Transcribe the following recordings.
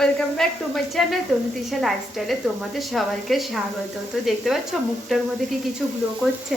Welcome back to my channel Tanutisha লাইফস্টাইলে তোমাদের সবাইকে স্বাগত। তো দেখতে পাচ্ছ, মুখটার মধ্যে কি কিছু গ্লো করছে?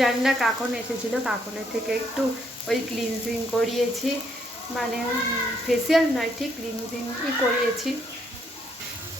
জানি না কাকন এসেছিল, কাকনের থেকে একটু ওই ক্লিনজিং করিয়েছি। মানে ফেসিয়াল নয়, ঠিক ক্লিনজিংই করিয়েছি।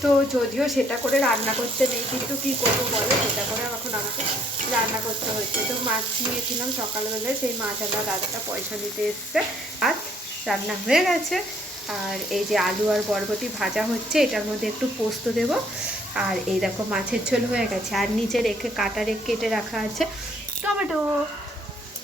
তো যদিও সেটা করে রান্না করতে নেই, কিন্তু কী করব বলো? সেটা করে এখন আমাকে রান্না করতে হচ্ছে। তো মাছ নিয়েছিলাম সকালবেলায়, সেই মাছ আমার দাদাটা পয়সা দিতে এসছে। আর রান্না হয়ে গেছে। আর এই যে আলু আর বরবটি ভাজা হচ্ছে এটার মধ্যে একটু পোস্ত দেব। আর এই দেখো মাছের ঝোল হয়ে গেছে। আর নিচে রেখে কাটা রেখে কেটে রাখা আছে। টমেটো।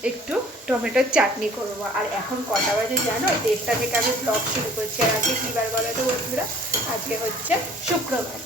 একটু টমেটোর চাটনি করব। আর এখন কটা বাজে জানো? দেড়টা থেকে আমি ব্লগ শুরু করছি। আর আজকে কী বার বলো তো বন্ধুরা? আজকে হচ্ছে শুক্রবার।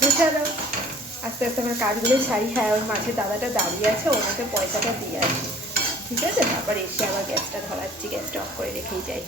বুঝালো আস্তে আস্তে আমার কাজগুলো সারি। হ্যাঁ ওই মাছের দাদাটা দাঁড়িয়ে আছে। ওনাকে পয়সাটা দিয়ে আসছি। ঠিক আছে? তারপর এসে আবার গ্যাসটা ধরাচ্ছি। গ্যাসটা অফ করে রেখেই যাই।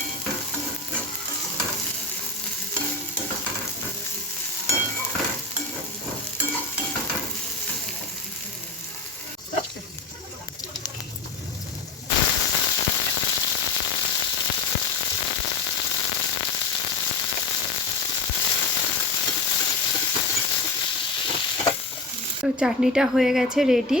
চাটনিটা হয়ে গেছে রেডি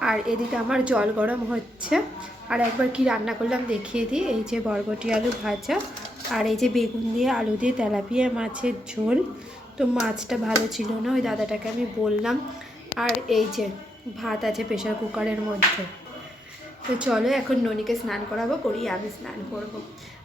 আর এদিকে আমার জল গরম হচ্ছে। আর একবার কি রান্না করলাম দেখিয়ে দিই। এই যে বরবটি আলু ভাজা আর এই যে বেগুন দিয়ে আলু দিয়ে তেলাপিয়া মাছের ঝোল। তো মাছটা ভালো ছিল না, ওই দাদাটাকে আমি বললাম। আর এই যে ভাত আছে প্রেশার কুকারের মধ্যে। তো চলো এখন ননিকে স্নান করাবো, করি, আমি স্নান করব।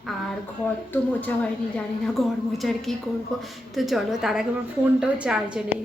আর ঘর তো মোছা হয়নি, জানি না ঘর মোছার কি করব। তো চলো, তার আগে আমার ফোনটাও চার্জে নেই।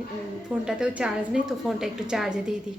ফোনটাতেও চার্জ নেই, তো ফোনটা একটু চার্জে দিয়ে দিই।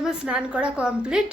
আমার স্নান করা কমপ্লিট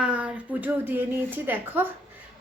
আর পুজোও দিয়ে নিয়েছি, দেখো।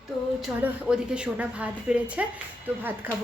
তো চলো, ওদিকে সোনা ভাত বেড়েছে, তো ভাত খাব।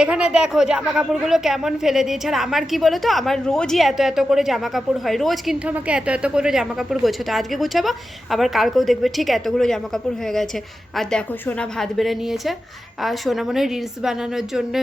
এখানে দেখো জামা কাপড়গুলো কেমন ফেলে দিয়েছে, আর আমার কি বলো তো আমার রোজই এত এত করে জামা কাপড় হয়। রোজ কিন্তু আমাকে এত এত করে জামা কাপড় গোছাতো আজকে গোছাবো, আবার কালকেও দেখবে ঠিক এতগুলো জামা কাপড় হয়ে গেছে। আর দেখো, সোনা ভাত বেড়ে নিয়েছে। আর সোনা মনে রিলস বানানোর জন্য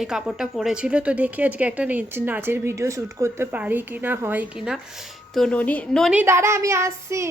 এই কাপড়টা পরেছিল। তো দেখি আজকে একটা নাচের ভিডিও শ্যুট করতে পারি কি না হয় কি না তো ননি ননি দাঁড়া, আমি আসছি।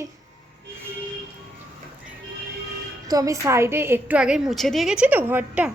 তো আমি সাইডে একটু আগেই মুছে দিয়ে গেছি তো ঘরটা।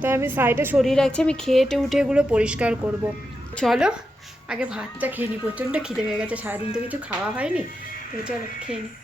তাই আমি সাইডে সরিয়ে রাখছি, আমি খেয়েটে উঠে এগুলো পরিষ্কার করব। চলো, আগে ভাতটা খেয়ে নিই প্রচণ্ড খিদে পেয়ে গেছে, সারাদিন তো কিছু খাওয়া হয়নি। তো চলো, খেয়ে নিই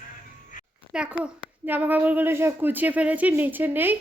দেখো জামা কাপড়গুলো সব কুচিয়ে ফেলেছি, নিচে নেই।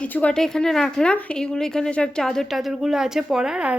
কিছু কটা এখানে রাখলাম। এইগুলো এখানে সব চাদর টাদরগুলো আছে পরার, আর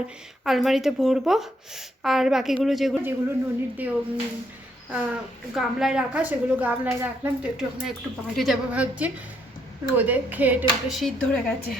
আলমারিতে ভরবো। আর বাকিগুলো যেগুলো যেগুলো ননির গামলায় রাখা, সেগুলো গামলায় রাখলাম। তো একটু ওখানে একটু বাইরে যাব ভাবছি। রোদে খেয়ে উঠে শীত ধরে গেছে।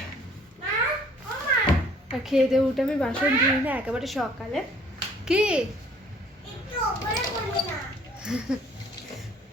আর খেয়ে দিয়ে উঠে আমি বাসন ধুই না, একেবারে সকালে। কি?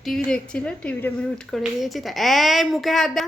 টিভি দেখছিল? টিভিটা মিউট করে দিয়েছি। তা এই মুখে হাত দা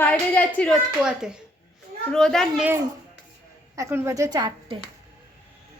বাইরে যাচ্ছি রোদ পোয়াতে রোদ আর নেই। এখন বাজে চারটে।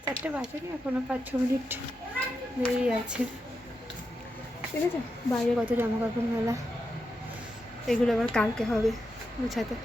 চারটে বাজে না এখনও পাঁচ ছ মিনিট দেরি আছে। ঠিক আছে? বাইরে কত জামা কাপড় মেলা, এগুলো আবার কালকে হবে গুছাতে।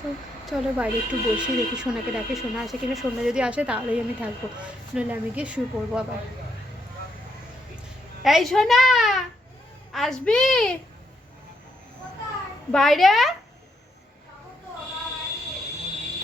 তো চলো বাইরে একটু বসি, দেখি সোনাকে ডাকে, সোনা আসে কিনা। সোনা যদি আসে তাহলেই আমি থাকব। নইলে আমি গিয়ে শুয়ে পড়ব আবার। এই সোনা, আসবি? বাইরে?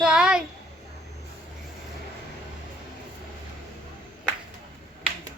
তো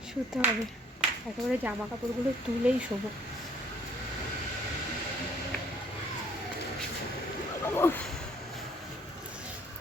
শুতে হবে। একেবারে জামা কাপড়গুলো তুলেই শোবো।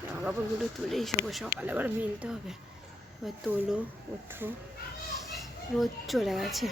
জামা কাপড়গুলো তুলেই শোবো। সকালে আবার মিলতে হবে। এবার তোলো ওঠো রোদ চলে গেছে।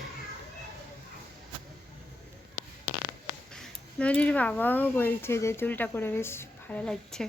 নদীর বাবাও বলছে যে চুলটা করে বেশ ভালো লাগছে।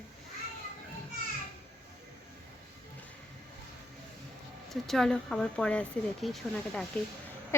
তো চলো আবার পরে আসি দেখি সোনাকে ডাকি।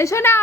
এই সোনা!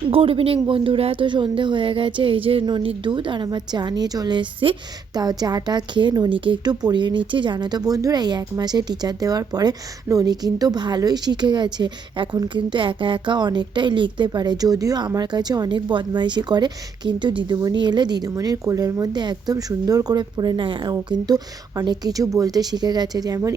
গুড ইভিনিং বন্ধুরা। তো সন্ধে হয়ে গেছে, এই যে ননির দুধ আর আমার চা নিয়ে চলে এসেছি। তাও চাটা খেয়ে ননিকে একটু পড়িয়ে নিচ্ছি। জানো তো বন্ধুরা, এই এক মাসে টিচার দেওয়ার পরে ননি কিন্তু ভালোই শিখে গেছে। এখন কিন্তু একা একা অনেকটাই লিখতে পারে। যদিও আমার কাছে অনেক বদমাইশি করে, কিন্তু দিদিমণি এলে দিদিমণির কোলের মধ্যে একদম সুন্দর করে পড়ে নেয়। আর ও কিন্তু অনেক কিছু বলতে শিখে গেছে। যেমন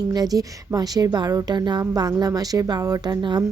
ইংরাজি মাসের বারোটা নাম, বাংলা মাসের বারোটা নাম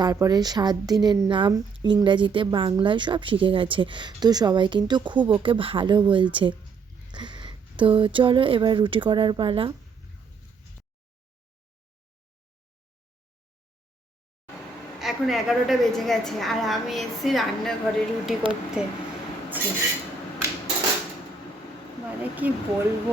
তারপরে সাত দিনের নাম ইংরাজিতে বাংলায় সব শিখে গেছে। তো সবাই কিন্তু খুব ওকে ভালো বলছে। তো চলো এবার রুটি করার পালা। এখন এগারোটা বেজে গেছে আর আমি এসেছি রান্নাঘরে রুটি করতে। মানে কি বলব?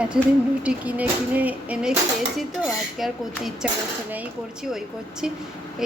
এতদিন রুটি কিনে কিনে এনে খেয়েছি তো, আজকে আর করতে ইচ্ছা করছে না, এই করছি, ওই করছি,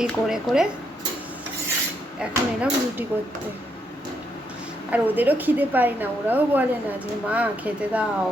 এই করে করে এখন এলাম রুটি করতে। আর ওদেরও খিদে পাই না, ওরাও বলে না যে, মা, খেতে দাও।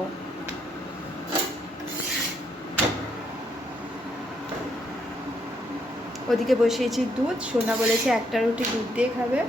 ওদিকে বসিয়েছি দুধ, সোনা বলেছে একটা রুটি দুধ দিয়ে খাবে,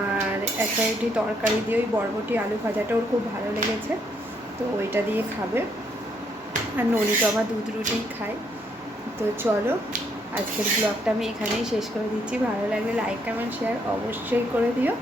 আর একটা রুটি তরকারি দিয়ে ওই বরবটি আলু ভাজাটা ওর খুব ভালো লেগেছে। তো ওইটা দিয়ে খাবে। আর ননি তো আমার দুধ রুটি খায়। তো চলো, আজকের ব্লগটা আমি এখানেই শেষ করে দিচ্ছি। ভালো লাগলে লাইক কমেন্ট শেয়ার অবশ্যই করে দিও।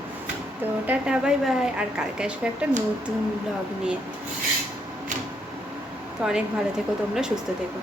তো টাটা বাই বাই আর কালকে আসবে একটা নতুন ব্লগ নিয়ে। তো অনেক ভালো থেকো, তোমরা সুস্থ থেকো।